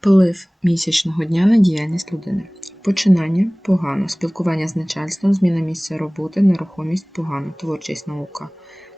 Вплив місячного дня на діяльність людини. Починання погано, спілкування з начальством, зміна місця роботи, нерухомість погано, творчість наука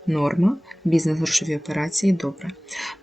норма, бізнес грошові операції добре.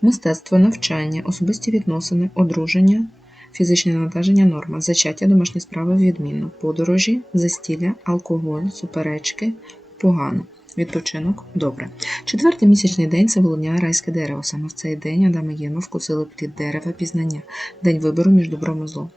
Мистецтво, навчання, особисті відносини, одруження, фізичне навантаження норма, зачаття, домашні справи відмінно, подорожі, застілля, алкоголь, суперечки погано. Відпочинок добре. Четвертий місячний день це володня райське дерево. Саме в цей день Адам і Єва вкусили плід дерева пізнання, день вибору між добром і злом.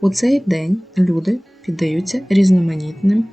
У цей день люди піддаються різноманітним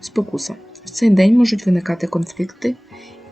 спокусам. В цей день можуть виникати конфлікти,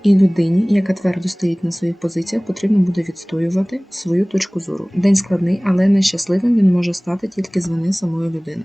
і людині, яка твердо стоїть на своїх позиціях, потрібно буде відстоювати свою точку зору. День складний, але нещасливим він може стати тільки з вини самої людини.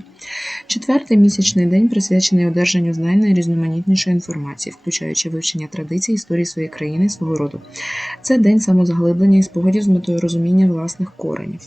Четвертий місячний день присвячений одержанню знань найрізноманітнішої інформації, включаючи вивчення традицій, історії своєї країни, свого роду. Це день самозаглиблення і спогадів з метою розуміння власних коренів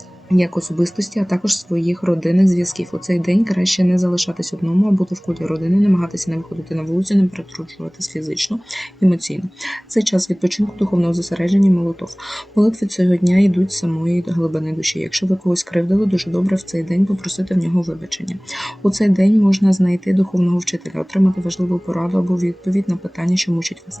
як особистості, а також своїх родинних зв'язків. У цей день краще не залишатись одному, а бути в колі родини, намагатися не виходити на вулицю, не перетручуватись фізично, емоційно. Це час відпочинку, духовного зосередження, і молитов. Молитви цього дня йдуть з самої глибини душі. Якщо ви когось кривдили, дуже добре в цей день попросити в нього вибачення. У цей день можна знайти духовного вчителя, отримати важливу пораду або відповідь на питання, що мучить вас.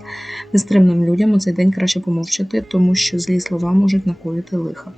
Нестримним людям у цей день краще помовчати, тому що злі слова можуть накоїти лиха.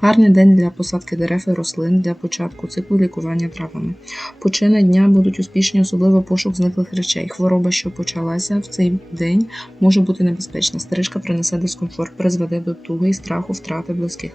Гарний день для посадки дерев і рослин для початку циклу лікування травами. Почини дня будуть успішні, особливо пошук зниклих речей. Хвороба, що почалася в цей день, може бути небезпечна. Стрижка принесе дискомфорт, призведе до туги і страху втрати близьких,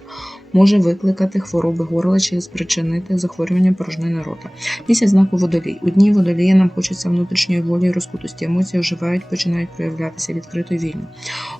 може викликати хвороби горла чи спричинити захворювання порожнини рота. Місяць знаку водолій. У дні водолія нам хочеться внутрішньої волі і розкутості. Емоції оживають, починають проявлятися відкрито і вільно.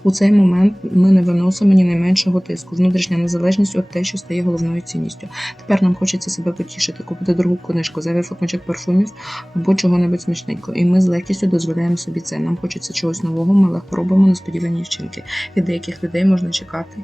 У цей момент ми не виносимо ні найменшого тиску. Внутрішня незалежність от те, що стає головною головною цінністю. Тепер нам хочеться себе потішити, купити другу книжку, зайвий флакончик парфумів або чого-небудь смачненького. І ми з легкістю дозволяємо собі це. Нам хочеться чогось нового, ми легко робимо несподівані вчинки. Від деяких людей можна чекати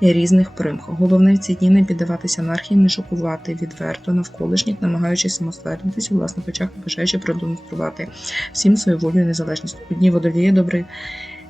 різних примх. Головне в ці дні не піддаватися анархії, не шокувати відверто навколишніх, намагаючись самоствердитись у власних очах, бажаючи продемонструвати всім свою волю і незалежність. У дні водолії добрий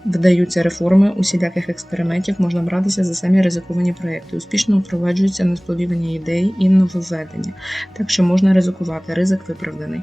Вдаються реформи усіляких експериментів, можна братися за самі ризиковані проекти. Успішно впроваджуються несподівані ідеї і нововведення, так що можна ризикувати, ризик виправданий.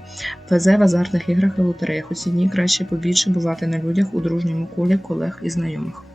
Везе в азартних іграх і лотереях. Усі дні краще побільше бувати на людях у дружньому колі колег і знайомих.